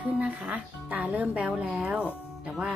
ขึ้นนะคะ ตาเริ่มแบวแล้ว แต่ว่า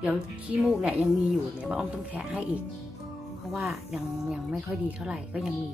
เดี๋ยวขี้มูกเนี่ยยังมีอยู่เดี๋ยวป้าอ้อมต้องแคะให้อีก เพราะว่ายังยังไม่ค่อยดีเท่าไหร่ก็ยังมี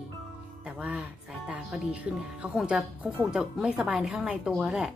แต่ว่าสายตาก็ดีขึ้นค่ะเขาคงจะเขาคงจะไม่สบายในข้างในตัวแหละ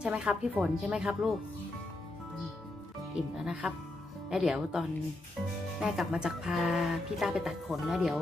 ใช่ไหมครับ พี่ฝนใช่ไหมครับ ลูก อิ่มแล้วนะครับ แล้วเดี๋ยวตอนแม่กลับมาจากพาพี่ตาไปตัดขนแล้วเดี๋ยว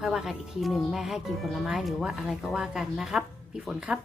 ค่อยว่ากันอีกทีหนึ่งแม่ให้กินผลไม้หรือว่าอะไรก็ว่ากันนะครับ พี่ฝนครับ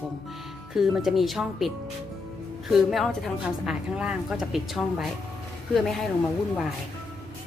เนี่ยค่ะคงคือมันจะมีช่องปิด คือแม่อ้อจะทำความสะอาดข้างล่างก็จะปิดช่องไว้ เพื่อไม่ให้ลงมาวุ่นวาย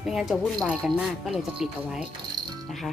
ไม่งั้นจะวุ่นวายกันมากก็เลยจะปิดเอาไว้นะคะ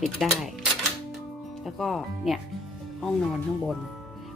ปิดได้ แล้วก็เนี่ยห้องนอนข้างบน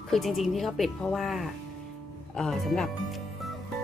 คือจริง ๆ ที่เขาปิดเพราะว่าสำหรับ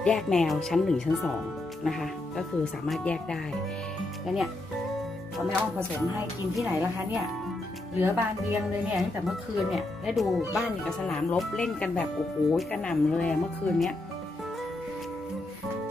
แยกแมวชั้นหนึ่งชั้นสองนะคะ ก็คือสามารถแยกได้ แล้วเนี่ย พอแม่อ้อมผสมให้กินที่ไหนล่ะคะเนี่ยเหลือบานเบียงเลยเนี่ยตั้งแต่เมื่อคืนเนี่ยได้ดูบ้านอย่กับสนามรบเล่นกันแบบโอ้โหกระหน่ำเลยเมื่อคืนเนี้ย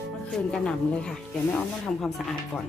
เมื่อคืนกระหน่ำเลยค่ะเดี๋ยวแม่อ้อมต้องทำความสะอาดก่อน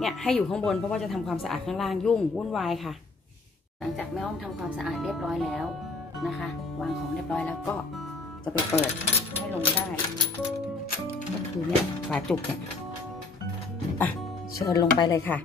เนี่ยให้อยู่ข้างบนเพราะว่าจะทำความสะอาดข้างล่างยุ่งวุ่นวายค่ะ หลังจากแม่อ้อมทำความสะอาดเรียบร้อยแล้วนะคะ วางของเรียบร้อยแล้วก็จะไปเปิดให้ลงได้ ก็คือเนี่ยฝาจุกเนี่ยอะ เชิญลงไปเลยค่ะ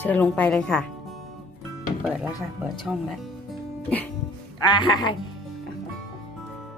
เชิญลงไปเลยค่ะ เปิดแล้วค่ะ เปิดช่องแล้ว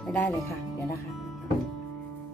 ไม่ได้เลยค่ะ เดี๋ยวนะคะ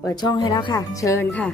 เปิดช่องให้แล้วค่ะ เชิญค่ะ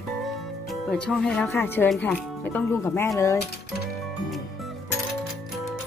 เปิดช่องให้แล้วค่ะ เชิญค่ะ ไม่ต้องยุ่งกับแม่เลย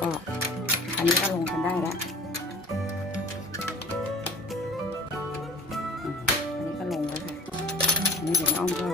ก็อันนี้ก็ลงกันได้แล้วอันนี้ก็ลงแล้วค่ะอันนี้เดี๋ยวน้าอ้อมก็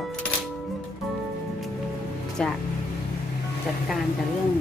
จะ จัดการกับเรื่อง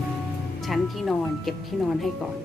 ชั้นที่นอน เก็บที่นอนให้ก่อน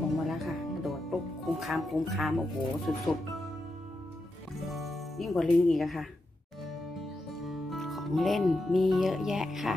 ลงมาแล้วค่ะ กระโดดปุ๊บคุมคามคุมคามโอ้โหสุดๆ ยิ่งกว่าลิงอีกอะค่ะ ของเล่นมีเยอะแยะค่ะ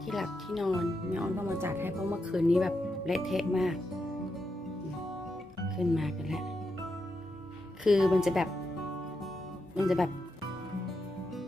ที่หลับที่นอนแม่อ้อนต้องมาจัดให้เพราะเมื่อคืนนี้แบบเละเทะมาก ขึ้นมากันแล้วคือมันจะแบบ มันจะแบบ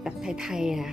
แบบไทยๆอะ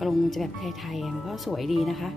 กรงจะแบบไทยๆมันก็สวยดีนะคะ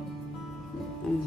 อืม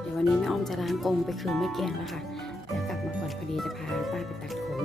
เดี๋ยววันนี้แม่อ้อมจะล้างกรงไปคืนแม่เกียงแล้วค่ะเดี๋ยวกลับมาก่อนพอดีจะพาป้าไปตัดขน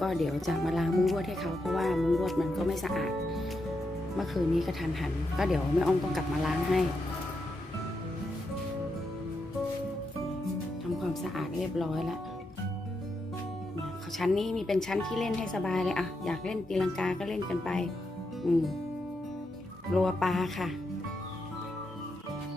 ก็เดี๋ยวจะมาล้างมุ้งลวดให้เขาเพราะว่ามุ้งลวดมันก็ไม่สะอาด เมื่อคืนนี้กระทันหัน ก็เดี๋ยวแม่อ้อมต้องกลับมาล้างให้ ความสะอาดเรียบร้อยแล้วเนี่ยชั้นนี้มีเป็นชั้นที่เล่นให้สบายเลยอะอยากเล่นตีลังกาก็เล่นกันไป อืมรัวปลาค่ะ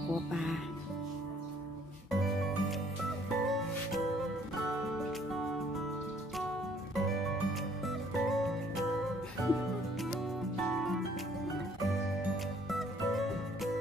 รัวปลา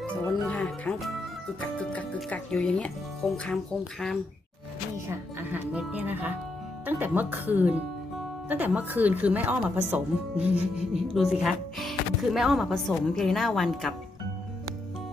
โซนค่ะทั้งกึกกักกึกกักกึกกักอยู่อย่างเงี้ยโคงคามโคงคาม งแต่เมื่อคืน ตั้งแต่เมื่อคืนคือแม่อ้อมมาผสม ดูสิคะ คือแม่อ้อมมาผสม Purina One กับ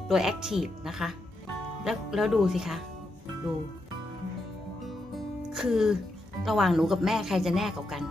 ตัว Active นะคะ แล้วแล้วดูสิคะ ดู คือระหว่างหนูกับแม่ใครจะแน่กว่ากัน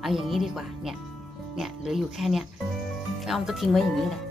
เอาอย่างนี้ดีกว่า เนี่ย เนี่ยเหลืออยู่แค่เนี้ยแม่อ้อมก็ทิ้งไว้อย่างนี้แหละ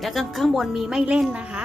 แล้วก็ข้างบนมีไม่เล่นนะคะ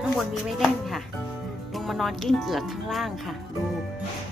ข้างบนมีไม่เล่นค่ะ ลงมานอนกิ้งเกือกข้างล่างค่ะ ดู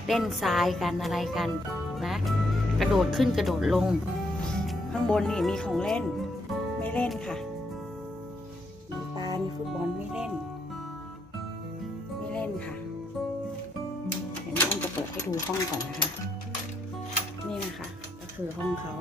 เล่นทรายกันอะไรกันนะ กระโดดขึ้นกระโดดลง ข้างบนนี่มีของเล่น ไม่เล่นค่ะมีปลามีฟุตบอลไม่เล่น ไม่เล่นค่ะเดี๋ยวน้องจะเปิดให้ดูห้องก่อนนะคะ นี่นะคะ ก็คือห้องเขา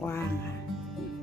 กว้างค่ะ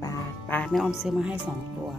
ปลาปลาแม่อ้อมซื้อมาให้สองตัว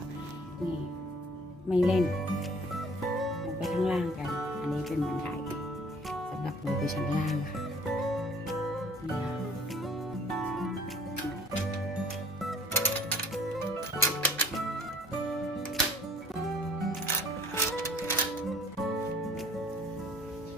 นี่ ไม่เล่น ไปข้างล่างกัน อันนี้เป็นบันไดสำหรับลงไปชั้นล่างค่ะนี่ค่ะ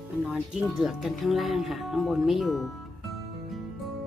มานอนกิ้งเกือกกันข้างล่างค่ะ ข้างบนไม่อยู่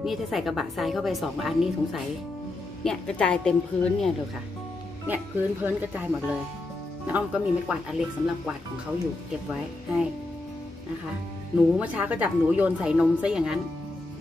นี่ถ้าใส่กระบะทรายเข้าไปสองอันนี่สงสัย เนี่ยกระจายเต็มพื้นเนี่ยเดี๋ยวค่ะ เนี่ยพื้นพื้นกระจายหมดเลย น้าอ้อมก็มีไม้กวาดอันเล็กสำหรับกวาดของเขาอยู่ เก็บไว้ให้นะคะ หนูเมื่อเช้าก็จับหนูโยนใส่นมซะอย่างนั้น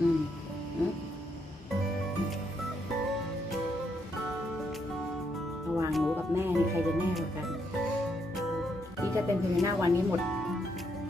อืมระหว่างหนูกับแม่นี่ใครจะแน่กว่ากัน นี่จะเป็นพญานาควันนี้หมด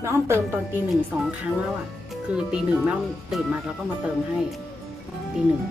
แม่อ้อมเติมตอนตีหนึ่งสองครั้งแล้วอะ คือตีหนึ่งแม่อ้อมตื่นมาแล้วก็มาเติมให้ตีหนึ่ง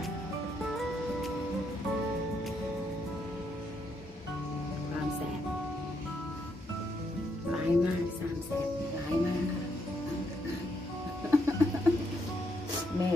แม่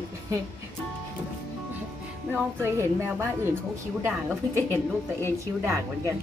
แม่อ้อมเคยเห็นแมวบ้านอื่นเขาคิ้วด่างก็เพิ่งจะเห็นลูกตัวเองคิ้วด่างเหมือนกัน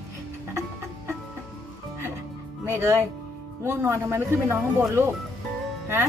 แม่เอ้ยง่วงนอนทำไมไม่ขึ้นไปนอนข้างบนลูกฮะ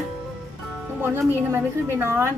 ข้างบนก็มีทำไมไม่ขึ้นไปนอน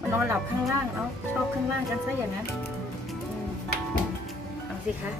มานอนหลับข้างล่างเอาชอบข้างล่างกันซะอย่างนั้นอเอาสิคะ